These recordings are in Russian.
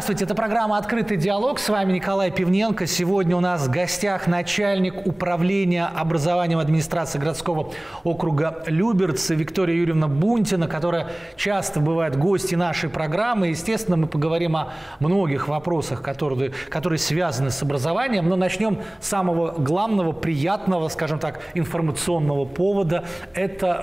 Здравствуйте, это программа «Открытый диалог». С вами Николай Пивненко. Сегодня у нас в гостях начальник управления образованием администрации городского округа Люберцы Виктория Юрьевна Бунтина, которая часто бывает гости нашей программы. Естественно, мы поговорим о многих вопросах, которые, которые связаны с образованием. Но начнем с самого главного, приятного, скажем так, информационного повода. Это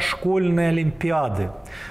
школьные олимпиады.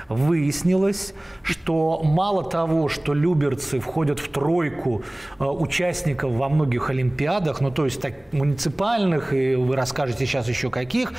Выяснилось, что мало того, что люберцы входят в тройку э, участников во многих олимпиадах, ну то есть так, муниципальных, и вы расскажете сейчас еще каких.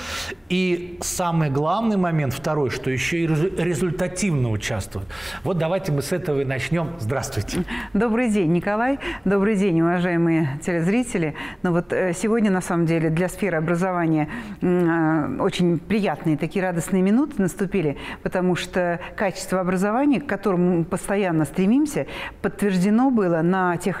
И самый главный момент, второй, что еще и результативно участвуют. Вот давайте мы с этого и начнем. Здравствуйте. Добрый день, Николай. Добрый день, уважаемые телезрители. Ну вот э, сегодня, на самом деле, для сферы образования э, очень приятные такие радостные минуты наступили, потому что качество образования, к которому мы постоянно стремимся, подтверждено было на тех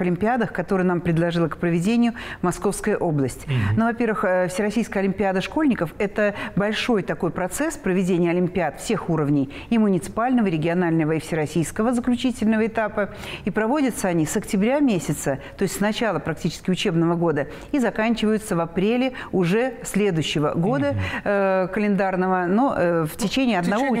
Олимпиадах, которые нам предложила к проведению Московская область. Mm-hmm. Ну, во-первых, э, Всероссийская Олимпиада школьников – это большой такой процесс проведения Олимпиад всех уровней – и муниципального, и регионального, и всероссийского заключительного этапа. И проводятся они с октября месяца, то есть с начала практически учебного года, и заканчиваются в апреле уже следующего года э, календарного, но э, в течение в одного течение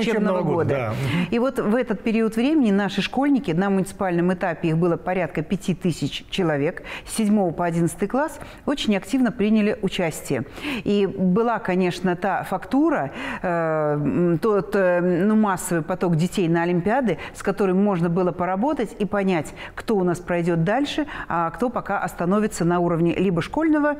учебного, учебного года. Да. И вот в этот период времени наши школьники на муниципальном этапе, их было порядка 5 тысяч человек, с 7 по 11 класс, очень активно приняли участие. И была, конечно, та фактура, э, тот э, ну, массовый поток детей на Олимпиады, с которым можно было поработать и понять, кто у нас пройдет дальше, а кто пока остановится на уровне либо школьного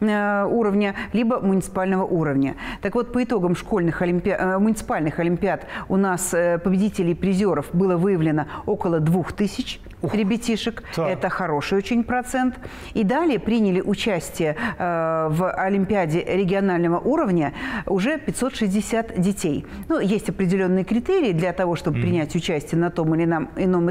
э, уровня, либо муниципального уровня. Так вот, по итогам школьных олимпи... э, муниципальных олимпиад у нас э, победителей призеров было выявлено около двух тысяч Ух, ребятишек. Так. Это хороший очень процент. И далее приняли участие э, в Олимпиаде регионального уровня уже 560 детей. Ну, есть определенные критерии для того, чтобы mm. принять участие на том или ином, ином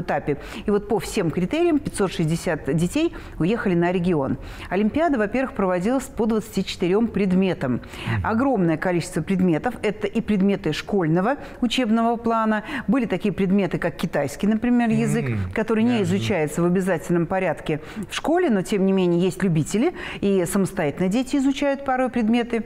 этапе. И вот по всем критериям 560 детей уехали на регион. Олимпиада, во-первых, проводилась по 24 предметам. Огромное количество предметов. Это и предметы школьного учебного плана. Были такие предметы, как китайский, например, язык, mm. который не изучается в обязательном порядке в школе, но тем не менее есть любители, и самостоятельно дети изучают порой предметы.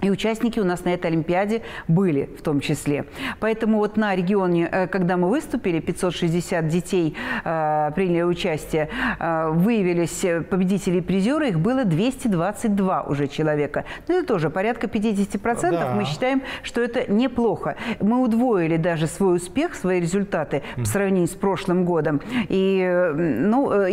И участники у нас на этой Олимпиаде были в том числе. Поэтому вот на регионе, э, когда мы выступили, 560 детей э, приняли участие, э, выявились победители и призеры, их было 222 уже человека. Ну, это тоже порядка 50%. Да. Мы считаем, что это неплохо. Мы удвоили даже свой успех, свои результаты mm. по сравнению с прошлым годом. И, ну, э,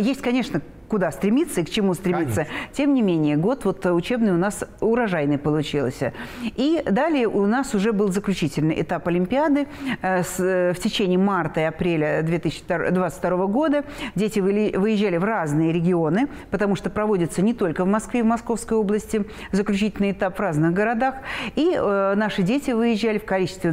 есть, конечно, куда стремиться и к чему стремиться. Конечно. Тем не менее, год вот учебный у нас урожайный получился. И далее у нас уже был заключительный этап Олимпиады. Э, э, в течение марта и апреля 2022 года дети выезжали в разные регионы, потому что проводится не только в Москве, в Московской области, заключительный этап в разных городах. И э, наши дети выезжали в количестве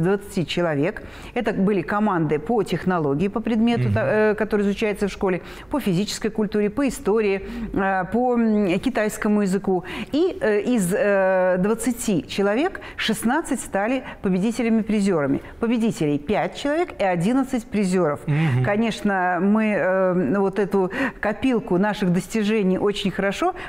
20 человек. Это были команды по технологии, по предмету, угу. который изучается в школе, по физической культуре, по истории истории, э, по китайскому языку. И э, из 20 э, человек 16 стали победителями-призерами. Победителей 5 человек и 11 призеров. Угу. Конечно, мы вот эту копилку наших достижений очень хорошо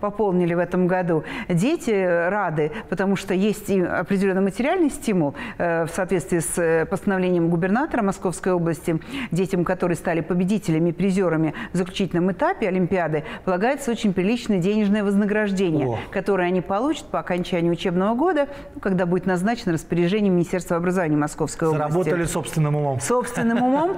пополнили в этом году. Дети рады, потому что есть и определенный материальный стимул в соответствии с постановлением губернатора Московской области детям, которые стали победителями, призерами в заключительном этапе Олимпиады, Олимпиады полагается очень приличное денежное вознаграждение, О. которое они получат по окончанию учебного года, ну, когда будет назначено распоряжение Министерства образования Московской области. Заработали собственным умом. Собственным умом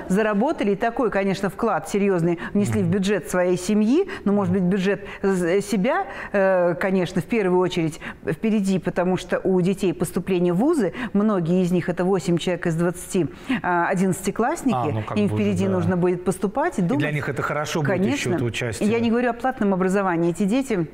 заработали. И такой, конечно, вклад серьезный внесли в бюджет своей семьи, но, может быть, бюджет себя, э, конечно, в первую очередь впереди, потому что у детей поступление в вузы, многие из них, это 8 человек из 20, 11-классники, а, ну, им впереди да. нужно будет поступать. И, думать, и для них это хорошо будет конечно, еще это участие. Я не говорю о платном образовании. Эти дети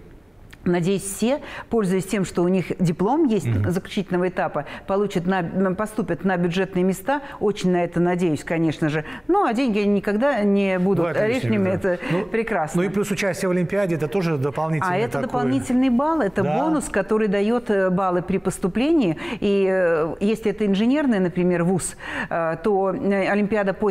Надеюсь, все, пользуясь тем, что у них диплом есть mm-hmm. заключительного этапа, получат на, поступят на бюджетные места. Очень на это надеюсь, конечно же. Ну, а деньги никогда не будут Бывает лишними. Да. Это ну, прекрасно. Ну и плюс участие в Олимпиаде, это тоже дополнительный А это такой... дополнительный балл, это да. бонус, который дает э, баллы при поступлении. И э, если это инженерный, например, вуз, э, то Олимпиада по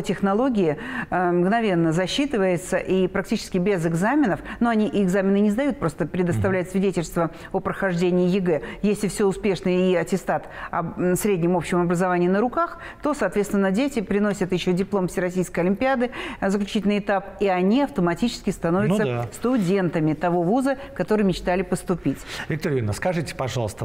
технологии мгновенно засчитывается и практически без экзаменов, но они экзамены не сдают, просто предоставляют предоставляет свидетельство о прохождении ЕГЭ, если все успешно и аттестат о среднем общем образовании на руках, то, соответственно, дети приносят еще диплом Всероссийской Олимпиады, э, заключительный этап, и они автоматически становятся ну, да. студентами того вуза, который мечтали поступить. Виктория Юрьевна, скажите, пожалуйста,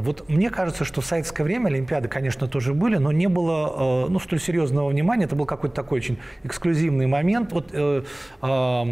вот мне кажется, что в советское время Олимпиады, конечно, тоже были, но не было э, ну, столь серьезного внимания, это был какой-то такой очень эксклюзивный момент, вот э, э,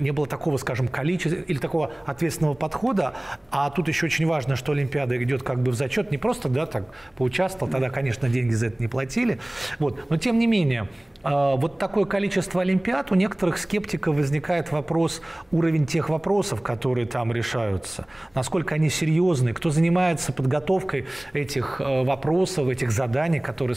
не было такого, скажем, количества или такого ответственного подхода. А тут еще очень важно, что Олимпиада идет как бы в зачет, не просто, да, так поучаствовал, тогда, конечно, деньги за это не платили. Вот. Но тем не менее, вот такое количество олимпиад, у некоторых скептиков возникает вопрос, уровень тех вопросов, которые там решаются, насколько они серьезны, кто занимается подготовкой этих э, вопросов, этих заданий, которые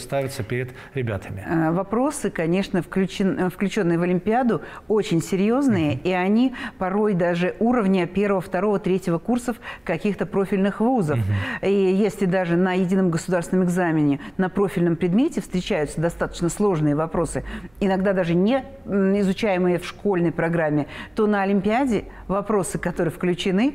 ставятся перед ребятами. Э, вопросы, конечно, включен, включенные в Олимпиаду, очень серьезные, mm-hmm. и они порой даже уровня первого, второго, третьего курсов каких-то профильных вузов. Mm-hmm. И если даже на едином государственном экзамене на профильном предмете встречаются достаточно сложные вопросы, вопросы, иногда даже не изучаемые в школьной программе, то на Олимпиаде вопросы, которые включены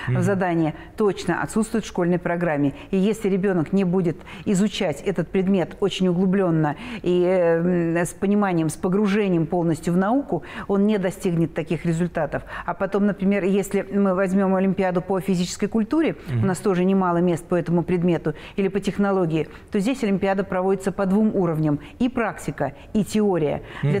mm-hmm. в задание, точно отсутствуют в школьной программе. И если ребенок не будет изучать этот предмет очень углубленно и э, с пониманием, с погружением полностью в науку, он не достигнет таких результатов. А потом, например, если мы возьмем Олимпиаду по физической культуре, mm-hmm. у нас тоже немало мест по этому предмету, или по технологии, то здесь Олимпиада проводится по двум уровням. И практика, и теория теория. Угу. Для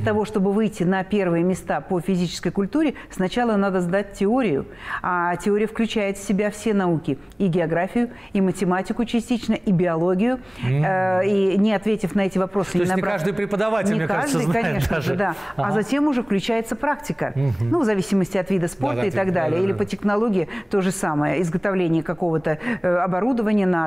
того, чтобы выйти на первые места по физической культуре, сначала надо сдать теорию. А теория включает в себя все науки. И географию, и математику частично, и биологию. Угу. Э, и не ответив на эти вопросы... То не есть набрав... не каждый преподаватель, не мне каждый, кажется, знает конечно даже. же, да. А ага. А затем уже включается практика. Угу. Ну, в зависимости от вида спорта да, и так далее. Да, да, Или по технологии то же самое. Изготовление какого-то э, оборудования на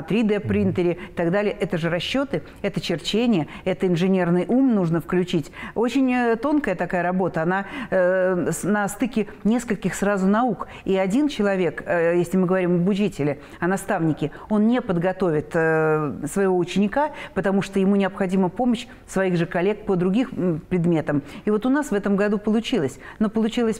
3D-принтере угу. и так далее. Это же расчеты, это черчение, это инженерный ум нужно включить. Очень э, тонкая такая работа, она э, на стыке нескольких сразу наук. И один человек, э, если мы говорим об учителе, о наставнике, он не подготовит э, своего ученика, потому что ему необходима помощь своих же коллег по другим предметам. И вот у нас в этом году получилось. Но получилось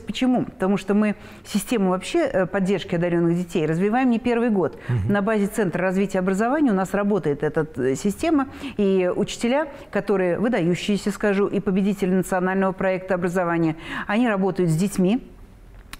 почему? Потому что мы систему вообще э, поддержки одаренных детей развиваем не первый год. Угу. На базе Центра развития образования у нас работает эта э, система, и учителя, которые выдающиеся, скажу, и победители национального проекта образования. Они работают с детьми,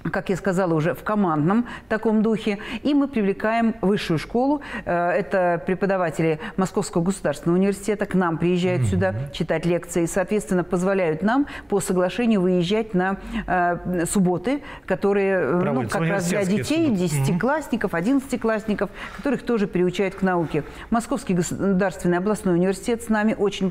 как я сказала уже, в командном таком духе. И мы привлекаем высшую школу. Э, это преподаватели Московского государственного университета к нам приезжают mm-hmm. сюда читать лекции. И, соответственно, позволяют нам по соглашению выезжать на э, субботы, которые э, ну, как раз для детей, десятиклассников, одиннадцатиклассников, которых тоже приучают к науке. Московский государственный областной университет с нами очень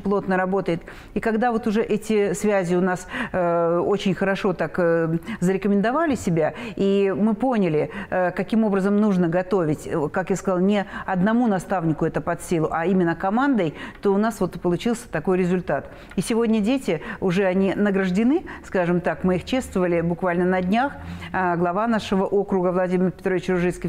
плотно работает. И когда вот уже эти связи у нас э, очень хорошо так э, зарекомендовались, себя, и мы поняли, э, каким образом нужно готовить, как я сказала, не одному наставнику это под силу, а именно командой, то у нас вот получился такой результат. И сегодня дети уже они награждены, скажем так, мы их чествовали буквально на днях. А, глава нашего округа Владимир Петрович Ружицкий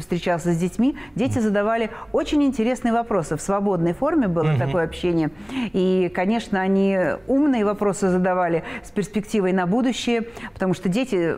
встречался с детьми. Дети задавали очень интересные вопросы. В свободной форме было угу. такое общение. И, конечно, они умные вопросы задавали с перспективой на будущее, потому что дети,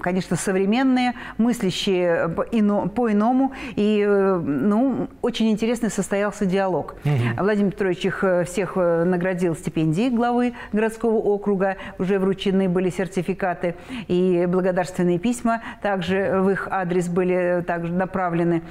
конечно, современные, мыслящие по-иному. И э, ну, очень интересный состоялся диалог. Угу. Владимир Петрович их э, всех э, наградил стипендией главы городского округа. Уже вручены были сертификаты и благодарственные письма также в их адрес были также направлены.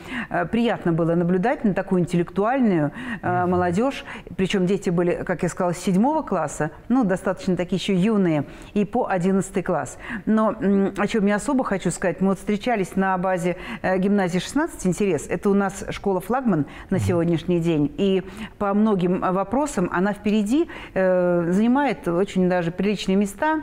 Приятно было наблюдать на такую интеллектуальную угу. молодежь. Причем дети были, как я сказала, с седьмого класса, ну, достаточно такие еще юные, и по одиннадцатый класс. Но о чем я особо особо хочу сказать, мы вот встречались на базе э, гимназии 16 «Интерес». Это у нас школа-флагман на сегодняшний день. И по многим вопросам она впереди э, занимает очень даже приличные места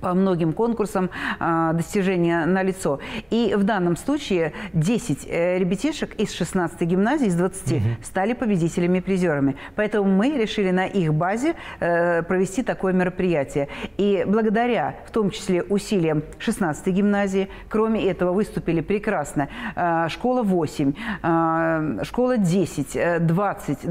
по многим конкурсам э, достижения на лицо. И в данном случае 10 э, ребятишек из 16 гимназий, из 20, угу. стали победителями-призерами. Поэтому мы решили на их базе э, провести такое мероприятие. И благодаря, в том числе, усилиям 16 гимназии, кроме этого, выступили прекрасно э, школа 8, э, школа 10, 20,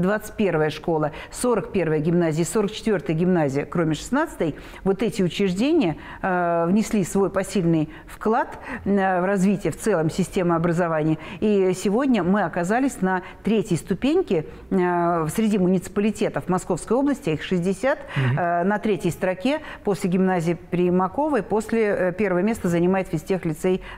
21 школа, 41 гимназия, 44 гимназия, кроме 16 вот эти учреждения э, внесли свой посильный вклад э, в развитие в целом системы образования. И сегодня мы оказались на третьей ступеньке э, среди муниципалитетов Московской области, их 60, угу. на третьей строке после гимназии Примаковой, после первое место занимает физтех лицей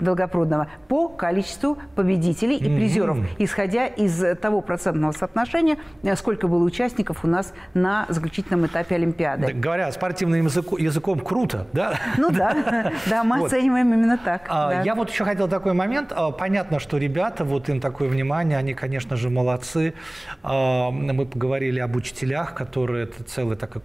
Долгопрудного по количеству победителей и призеров, угу. исходя из того процентного соотношения, сколько было участников у нас на заключительном этапе Олимпиады. Да, говоря спортивным языку, языком, круто, да? Ну да, да, мы оцениваем именно так. А, я вот еще хотел такой момент. А, понятно, что ребята, вот им такое внимание, они, конечно же, молодцы. А, мы поговорили об учителях, которые, это целая такая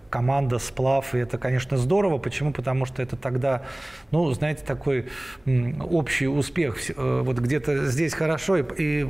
команда, сплав, и это, конечно, здорово. Почему? Потому что это тогда, ну, знаете, такой общий успех. Э, вот где-то здесь хорошо, и,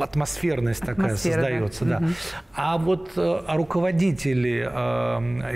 атмосферность такая Атмосфера, создается, да. да. А вот э, руководители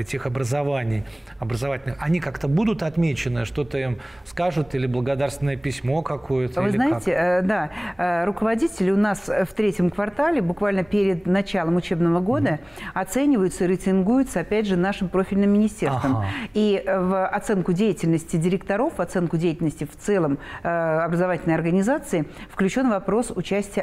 этих образований, образовательных, они как-то будут отмечены, что-то им скажут или благодарственное письмо какое-то? Вы знаете, как? Э, да, э, руководители у нас в третьем квартале, буквально перед началом учебного года, mm-hmm. оцениваются и рейтингуются, опять же, нашим профильным министерством. Ага. И в оценку деятельности директоров, в оценку деятельности в целом э, образовательной организации включен вопрос участия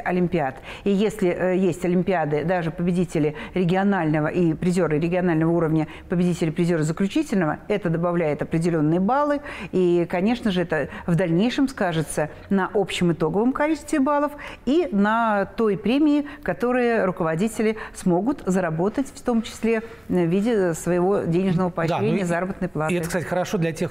Олимпиад. И если есть Олимпиады, даже победители регионального и призеры регионального уровня, победители призеры заключительного, это добавляет определенные определенные баллы. И, конечно же, это в дальнейшем скажется на общем итоговом количестве баллов и на той премии, которые руководители смогут заработать, в том числе в виде своего денежного поощрения, да, ну заработной платы. И это, кстати, хорошо для тех,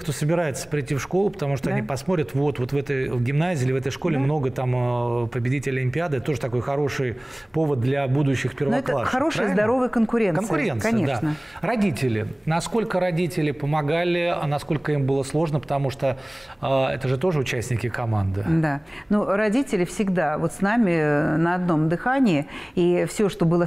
кто собирается прийти в школу, потому что да. они посмотрят, вот, вот в этой в гимназии или в этой школе да. много там э, победителей Олимпиады. Тоже такой хороший повод для будущих первоклассников. Но это хорошая, правильно? здоровая конкуренция. Конкуренция, конечно. Да. Родители. Насколько родители помогали, а насколько насколько им было сложно, потому что э, это же тоже участники команды. Да. Ну, родители всегда вот с нами э, на одном дыхании, и все, что было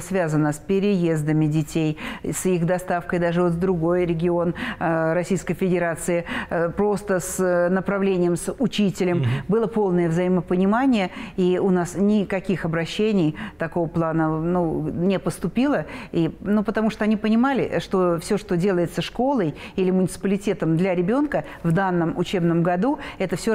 связано с переездами детей, с их доставкой даже вот в другой регион э, Российской Федерации, э, просто с направлением, с учителем, угу. было полное взаимопонимание, и у нас никаких обращений такого плана ну, не поступило, и, ну, потому что они понимали, что все, что делается школой или муниципалитетом для ребенка в данном учебном году, это все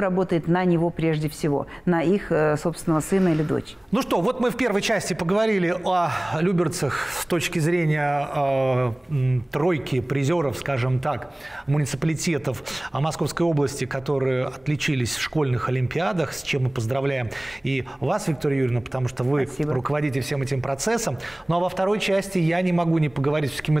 работает на него прежде всего, на их э, собственного сына или дочь. Ну что, вот мы в первой части поговорили о люберцах с точки зрения э, тройки призеров, скажем так, муниципалитетов Московской области, которые отличились в школьных олимпиадах, с чем мы поздравляем и вас, Виктория Юрьевна, потому что вы Спасибо. руководите всем этим процессом. Ну а во второй части я не могу не поговорить, все-таки мы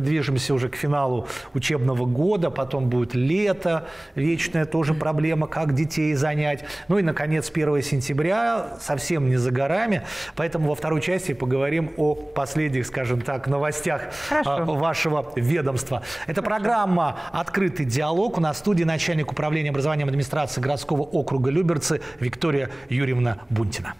движемся уже к финалу учебного года, потом будет лето, это вечная тоже проблема, как детей занять. Ну и, наконец, 1 сентября совсем не за горами, поэтому во второй части поговорим о последних, скажем так, новостях Хорошо. А, вашего ведомства. Это программа «Открытый диалог». У нас в студии начальник управления образованием администрации городского округа Люберцы Виктория Юрьевна Бунтина.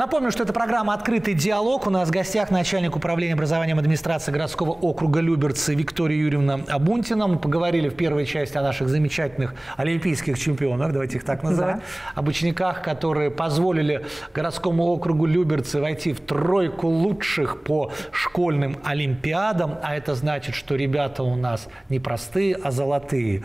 Напомню, что это программа «Открытый диалог». У нас в гостях начальник управления образованием администрации городского округа Люберцы Виктория Юрьевна Абунтина. Мы поговорили в первой части о наших замечательных олимпийских чемпионах, давайте их так называть, да. об учениках, которые позволили городскому округу Люберцы войти в тройку лучших по школьным олимпиадам. А это значит, что ребята у нас не простые, а золотые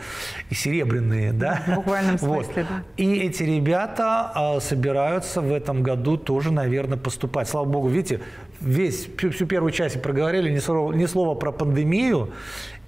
и серебряные. Да? В буквальном смысле, вот. да. И эти ребята а, собираются в этом году тоже тоже, наверное, поступать. Слава богу, видите, весь, всю, всю первую часть проговорили, ни слова, ни слова про пандемию.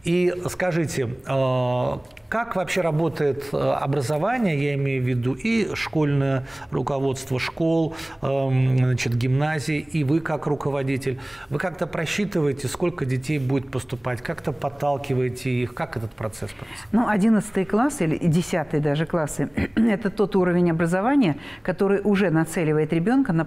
И скажите, э, Как вообще работает э, образование, я имею в виду и школьное руководство школ, эм, значит, гимназии, и вы как руководитель. Вы как-то просчитываете, сколько детей будет поступать, как-то подталкиваете их, как этот процесс происходит? Ну, 11 класс или 10 даже классы – это тот уровень образования, который уже нацеливает ребенка на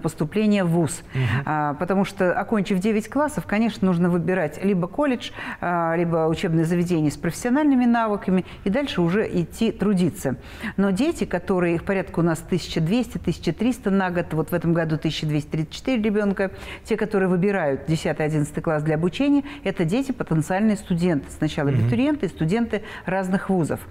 поступление в ВУЗ. Угу. А, потому что, окончив 9 классов, конечно, нужно выбирать либо колледж, а, либо учебное заведение с профессиональными навыками и дальше уже идти трудиться. Но дети, которые, их порядка у нас 1200-1300 на год, вот в этом году 1234 ребенка, те, которые выбирают 10-11 класс для обучения, это дети потенциальные студенты. Сначала mm-hmm. абитуриенты и студенты разных вузов.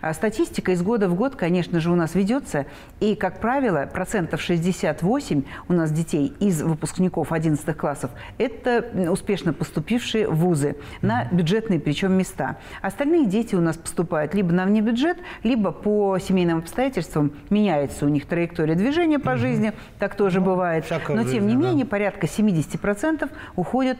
А статистика из года в год, конечно же, у нас ведется, и, как правило, процентов 68 у нас детей из выпускников 11 классов – это успешно поступившие вузы на бюджетные причем места. Остальные дети у нас поступают либо на внебюджет, либо по семейным обстоятельствам меняется у них траектория движения по жизни, так тоже ну, бывает. Но тем не менее порядка 70% уходят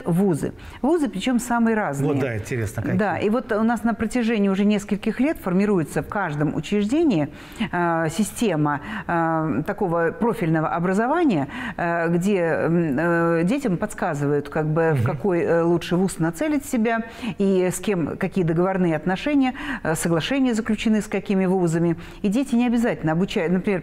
в вузы. Вузы причем самые разные. Вот да, интересно. Какие. Да, и вот у нас на протяжении уже нескольких лет формируется в каждом учреждении э, система э, такого профильного образования, э, где э, детям подсказывают, как бы, угу. в какой э, лучше вуз нацелить себя и с кем какие договорные отношения, э, соглашения соглашения заключены с какими вузами. И дети не обязательно обучают, например,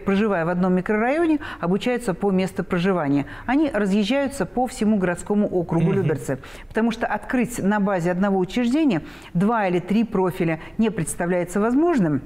проживая в одном микрорайоне, обучаются по месту проживания. Они разъезжаются по всему городскому округу угу. Люберцы. Потому что открыть на базе одного учреждения два или три профиля не представляется возможным.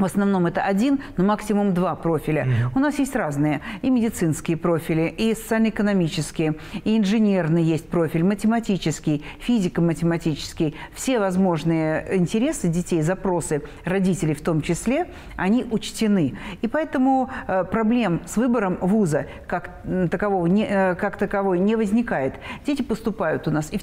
В основном это один, но максимум два профиля. Mm-hmm. У нас есть разные. И медицинские профили, и социально-экономические, и инженерный есть профиль, математический, физико-математический. Все возможные интересы детей, запросы родителей в том числе, они учтены. И поэтому э, проблем с выбором вуза как такового, не, э, как таковой не возникает. Дети поступают у нас и в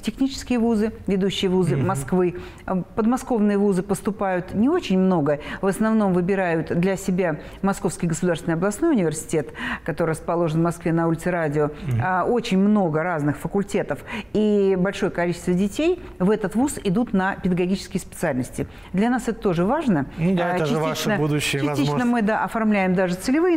технические вузы, ведущие вузы mm-hmm. Москвы. Э, подмосковные вузы поступают не очень много. В основном основном выбирают для себя Московский государственный областной университет, который расположен в Москве на улице Радио, mm-hmm. очень много разных факультетов. И большое количество детей в этот вуз идут на педагогические специальности. Для нас это тоже важно. Ну, да, это частично, же ваше будущее, Частично мы да, оформляем даже целевые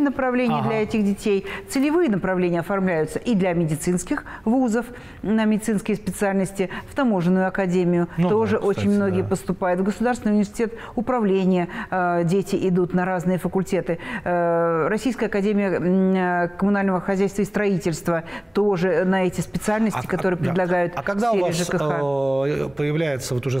направления ага. для этих детей. Целевые направления оформляются и для медицинских вузов на медицинские специальности, в таможенную академию. Ну, тоже да, кстати, очень многие да. поступают. В Государственный университет управления э, дети идут на разные факультеты. Э, Российская академия э, коммунального хозяйства и строительства тоже на эти специальности, а, которые а, предлагают А когда у вас ЖКХ. Э, появляется вот уже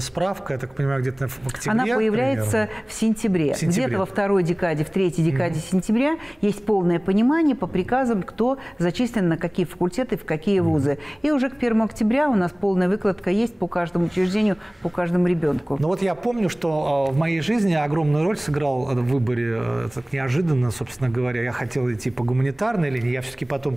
справка, я так понимаю, где-то в октябре? Она появляется примерно? в сентябре. сентябре. Где-то во второй декаде, в третьей декаде mm-hmm. сентября есть полное понимание по приказам, кто зачислен на какие факультеты, в какие mm-hmm. вузы. И уже к 1 октября у нас полная выкладка есть по каждому учреждению, по каждому ребенку. Ну вот я помню, что в моей жизни огромную роль сыграл сыграл в выборе э, так неожиданно, собственно говоря. Я хотел идти по гуманитарной линии, я все-таки потом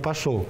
пошел.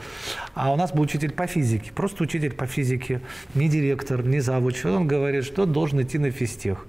А у нас был учитель по физике, просто учитель по физике, не директор, не завуч. Он говорит, что должен идти на физтех.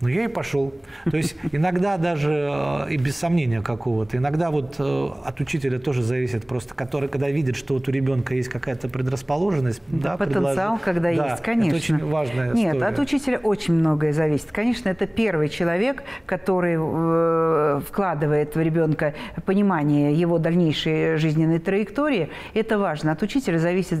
Ну, я и пошел. То есть иногда даже э, и без сомнения какого-то, иногда вот э, от учителя тоже зависит просто, который, когда видит, что вот у ребенка есть какая-то предрасположенность. Да, потенциал, предлож... когда да, есть, конечно. Это очень важная Нет, история. от учителя очень многое зависит. Конечно, это первый человек, который э, вкладывает в ребенка понимание его дальнейшей жизненной траектории. Это важно. От учителя зависит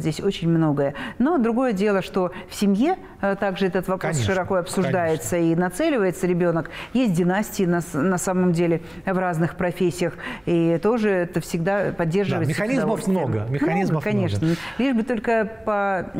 здесь очень многое. Но другое дело, что в семье также этот вопрос конечно, широко обсуждается конечно. и нацелен нацеливается ребенок. Есть династии на, на самом деле в разных профессиях. И тоже это всегда поддерживается. Да, механизмов много. Механизмов много, конечно. Много. Лишь бы только по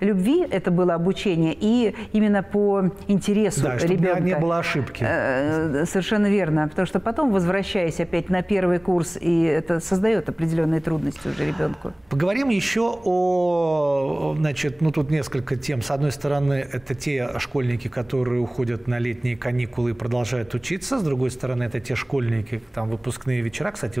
любви это было обучение и именно по интересу да, чтобы ребенка. не было ошибки. Э, совершенно верно. Потому что потом, возвращаясь опять на первый курс, и это создает определенные трудности уже ребенку. Поговорим еще о, значит, ну тут несколько тем. С одной стороны, это те школьники, которые уходят уходят на летние каникулы и продолжают учиться. С другой стороны, это те школьники, там выпускные вечера. Кстати,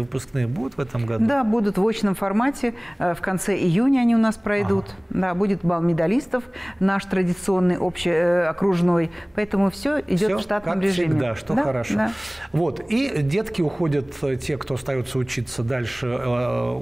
выпускные будут в этом году? Да, будут в очном формате. Э, в конце июня они у нас пройдут. Ага. Да, будет бал медалистов, наш традиционный общеокружной. Э, Поэтому все идет все в штатном как режиме. всегда, что да, хорошо. Да. Вот. И детки уходят, э, те, кто остается учиться дальше,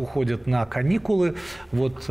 уходят на каникулы. Вот,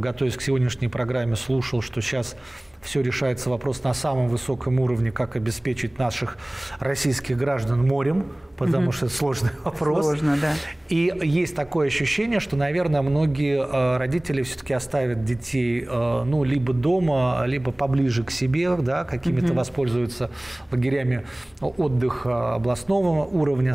готовясь к сегодняшней программе, слушал, что сейчас все решается вопрос на самом высоком уровне, как обеспечить наших российских граждан морем, потому угу. что это сложный вопрос. Сложно, да. И есть такое ощущение, что, наверное, многие э, родители все-таки оставят детей, э, ну, либо дома, либо поближе к себе, да, какими-то угу. воспользуются лагерями отдыха областного уровня,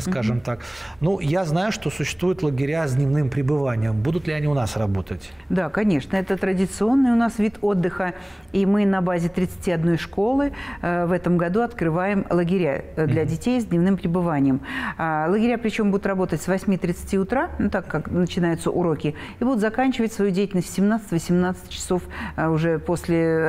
скажем угу. так. Ну, я знаю, что существуют лагеря с дневным пребыванием. Будут ли они у нас работать? Да, конечно. Это традиционный у нас вид отдыха. И мы на базе 31 школы э, в этом году открываем лагеря для угу. детей с дневным пребыванием. А, лагеря причем будут работать с 8.30 утра, ну, так как начинаются уроки, и будут заканчивать свою деятельность в 17-18 часов а, уже после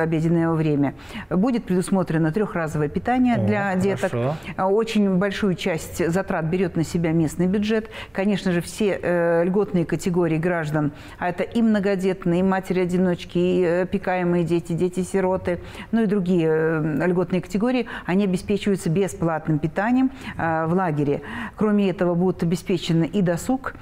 обеденного время. Будет предусмотрено трехразовое питание О, для деток. Хорошо. А, очень большую часть затрат берет на себя местный бюджет. Конечно же, все э, льготные категории граждан, а это и многодетные, и матери-одиночки, и опекаемые дети, дети-сироты, ну и другие э, льготные категории, они обеспечиваются бесплатным питанием э, в лагере. Кроме этого, будут обеспечены и досуг,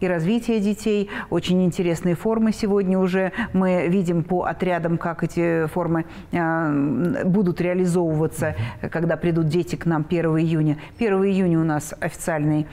и развитие детей. Очень интересные формы сегодня уже мы видим по отрядам, как эти формы э, будут реализовываться, когда придут дети к нам 1 июня. 1 июня у нас официальный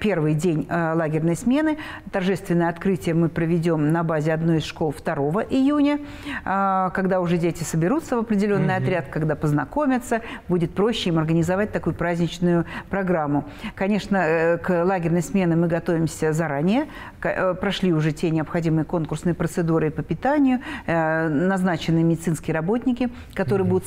первый день э, лагерной смены. Торжественное открытие мы проведем на базе одной из школ 2 июня, э, когда уже дети соберутся в определенный mm-hmm. отряд, когда познакомятся, будет проще им организовать такую праздничную программу. Конечно, э, к лагерной смене мы готовимся заранее. Э, прошли уже те необходимые конкурсные процедуры по питанию. Э, назначены медицинские работники, которые mm-hmm. будут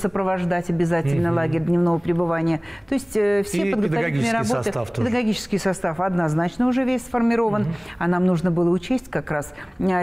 сопровождать обязательно mm-hmm. лагерь дневного пребывания. То есть все И подготовительные работы. Состав тоже. Педагогический состав однозначно уже весь сформирован. Mm-hmm. А нам нужно было учесть как раз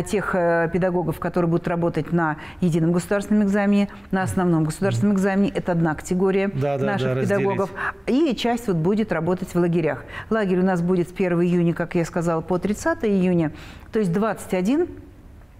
тех педагогов, которые будут работать на едином государственном экзамене, на основном государственном экзамене. Это одна категория да, да, наших да, педагогов. И часть вот будет работать в лагере лагерях. Лагерь у нас будет с 1 июня, как я сказала, по 30 июня, то есть 21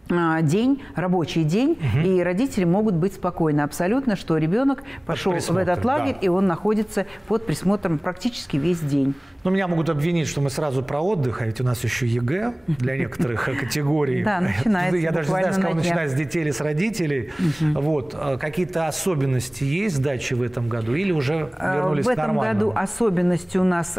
а, день, рабочий день, угу. и родители могут быть спокойны абсолютно, что ребенок пошел в этот лагерь, да. и он находится под присмотром практически весь день. Ну, меня могут обвинить, что мы сразу про отдых, а ведь у нас еще ЕГЭ для некоторых категорий. Да, начинается Я даже не знаю, с кого начинать, с детей или с родителей. Вот. А какие-то особенности есть сдачи в этом году или уже а, вернулись? В этом году особенностей у нас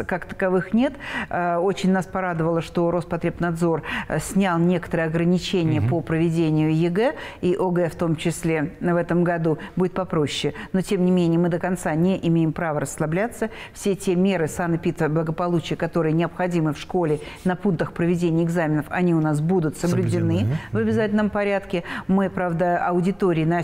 как таковых нет. А, очень нас порадовало, что Роспотребнадзор снял некоторые ограничения по проведению ЕГЭ и ОГЭ в том числе в этом году будет попроще. Но, тем не менее, мы до конца не имеем права расслабляться. Все те меры санэпидблагополучия благополучия, которые необходимы в школе на пунктах проведения экзаменов, они у нас будут соблюдены, соблюдены. в обязательном порядке. Мы, правда, аудитории на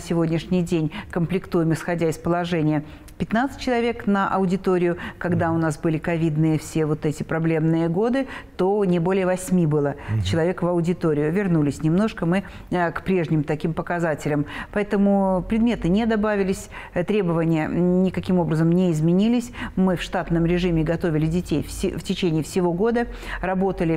сегодняшний день комплектуем, исходя из положения 15 человек на аудиторию. Когда у нас были ковидные все вот эти проблемные годы, то не более 8 было угу. человек в аудиторию. Вернулись немножко мы э, к прежним таким показателям. Поэтому предметы не добавились, э, требования никаким образом не изменились. Мы в штатном режиме готовили детей в течение всего года. Работали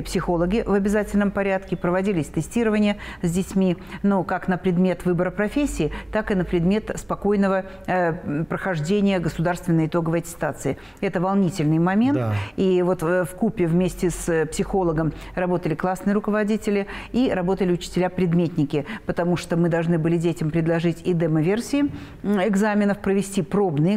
психологи в обязательном порядке, проводились тестирования с детьми, ну, как на предмет выбора профессии, так и на предмет спокойного э, прохождения проведения государственной итоговой аттестации. Это волнительный момент. Да. И вот в купе вместе с психологом работали классные руководители и работали учителя-предметники, потому что мы должны были детям предложить и демо-версии экзаменов, провести пробные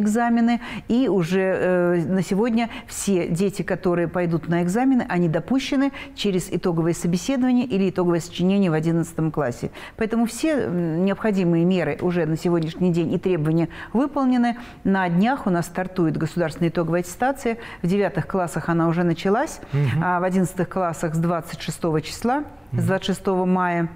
экзамены. И уже э, на сегодня все дети, которые пойдут на экзамены, они допущены через итоговое собеседование или итоговое сочинение в 11 классе. Поэтому все необходимые меры уже на сегодняшний день и требования выполнены. На на днях у нас стартует государственная итоговая аттестация. В девятых классах она уже началась, угу. а в одиннадцатых классах с 26 числа, угу. с 26 мая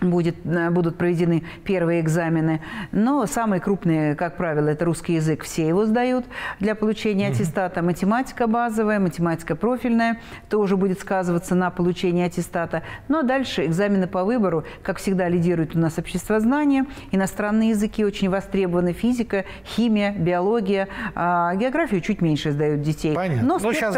будет, э, будут проведены первые экзамены. Но самые крупные, как правило, это русский язык. Все его сдают для получения аттестата. Математика базовая, математика профильная тоже будет сказываться на получении аттестата. Ну а дальше экзамены по выбору. Как всегда, лидирует у нас общество знания. Иностранные языки очень востребованы. Физика, химия, биология. А географию чуть меньше сдают детей. Понятно. Но ну, сейчас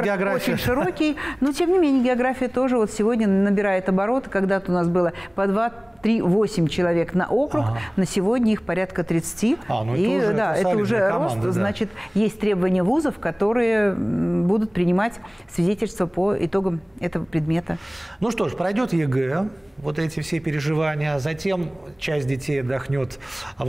география. очень широкий. Но, тем не менее, география тоже вот сегодня набирает обороты. Когда-то у нас было по два 3-8 человек на округ. Ага. На сегодня их порядка 30. А, ну и уже, да, это, это уже рост. Да. Значит, есть требования вузов, которые будут принимать свидетельства по итогам этого предмета. Ну что ж, пройдет ЕГЭ, вот эти все переживания. Затем часть детей отдохнет в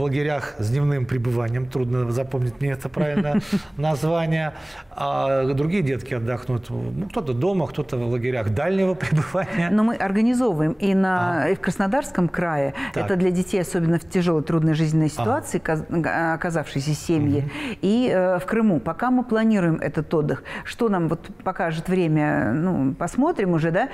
лагерях с дневным пребыванием. Трудно запомнить мне это правильное название. А другие детки отдохнут. Ну, кто-то дома, кто-то в лагерях дальнего пребывания. Но мы организовываем и, на, а. и в Краснодарском крае. Так. Это для детей, особенно в тяжелой, трудной жизненной ситуации, а. оказавшиеся семьи. Угу. И э, в Крыму. Пока мы планируем этот отдых, что нам вот покажет время, ну, посмотрим уже, да?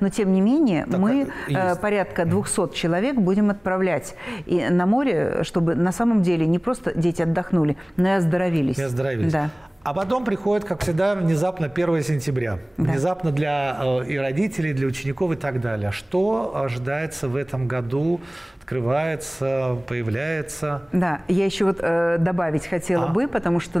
Но, тем не менее, так, мы э, порядка 200 человек будем отправлять и на море, чтобы на самом деле не просто дети отдохнули, но и оздоровились. И оздоровились. Да. А потом приходит, как всегда, внезапно 1 сентября. Да. Внезапно для э, и родителей, для учеников и так далее. Что ожидается в этом году открывается, появляется. Да, я еще вот э, добавить хотела а. бы, потому что,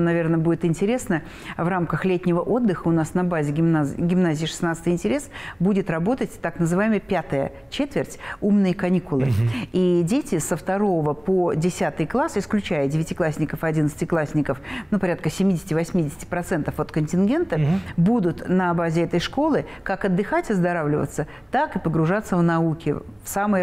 наверное, будет интересно, в рамках летнего отдыха у нас на базе гимназии, гимназии 16 интерес будет работать так называемая пятая четверть «Умные каникулы». Угу. И дети со второго по десятый класс, исключая девятиклассников, одиннадцатиклассников, ну, порядка 70-80% от контингента, угу. будут на базе этой школы как отдыхать, оздоравливаться, так и погружаться в науки, в самые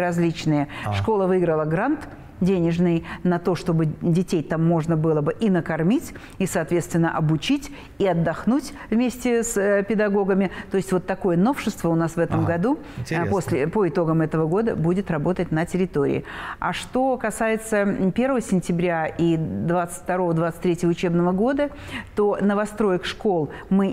различные. А. Школы школа выиграла грант – денежный на то, чтобы детей там можно было бы и накормить, и, соответственно, обучить, и отдохнуть вместе с э, педагогами. То есть вот такое новшество у нас в этом ага, году, э, после, по итогам этого года, будет работать на территории. А что касается 1 сентября и 22-23 учебного года, то новостроек школ мы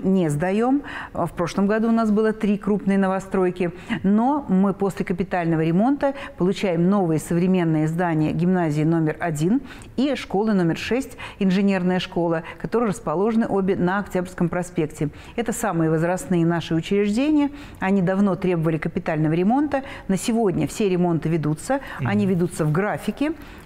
не сдаем. В прошлом году у нас было три крупные новостройки, но мы после капитального ремонта получаем новые современные здания гимназии номер один и школы номер шесть, инженерная школа, которые расположены обе на Октябрьском проспекте. Это самые возрастные наши учреждения. Они давно требовали капитального ремонта. На сегодня все ремонты ведутся. Они ведутся в графике.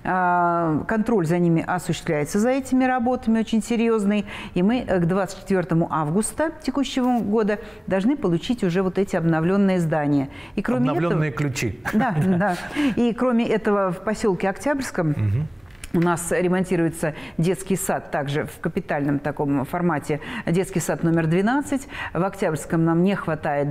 А, контроль за ними осуществляется за этими работами очень серьезный. И мы к 24 августа текущего года должны получить уже вот эти обновленные здания. И кроме обновленные этого, ключи. Да, да. И кроме этого в поселке Октябрьском угу. У нас ремонтируется детский сад также в капитальном таком формате. Детский сад номер 12. В Октябрьском нам не хватает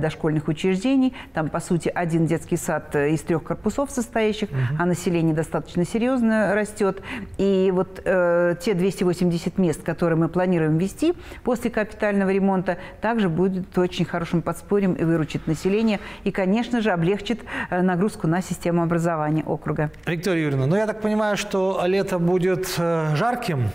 дошкольных учреждений. Там, по сути, один детский сад из трех корпусов состоящих, угу. а население достаточно серьезно растет. И вот э, те 280 мест, которые мы планируем ввести после капитального ремонта, также будет очень хорошим подспорьем и выручит население. И, конечно же, облегчит э, нагрузку на систему образования округа. Виктория Юрьевна, ну я так понимаю, что лет лето будет э, жарким,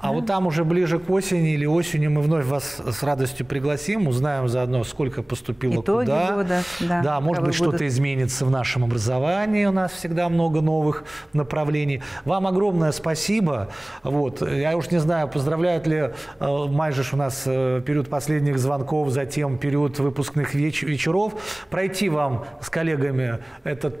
а да. вот там уже ближе к осени или осенью мы вновь вас с радостью пригласим, узнаем заодно, сколько поступило Итоги куда. Года, да, да, может быть, что-то изменится в нашем образовании. У нас всегда много новых направлений. Вам огромное спасибо. Вот. Я уж не знаю, поздравляют ли э, майже у нас э, период последних звонков, затем период выпускных веч вечеров. Пройти вам с коллегами этот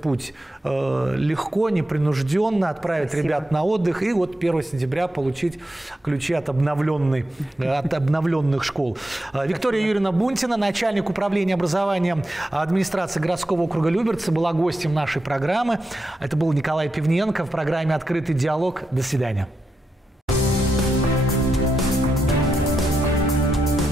путь легко, непринужденно, отправить спасибо. ребят на отдых и вот 1 сентября получить ключи от, обновленной, от обновленных школ. А, Виктория Юрьевна Бунтина, начальник управления образования администрации городского округа Люберцы, была гостем нашей программы. Это был Николай Пивненко в программе «Открытый диалог». До свидания.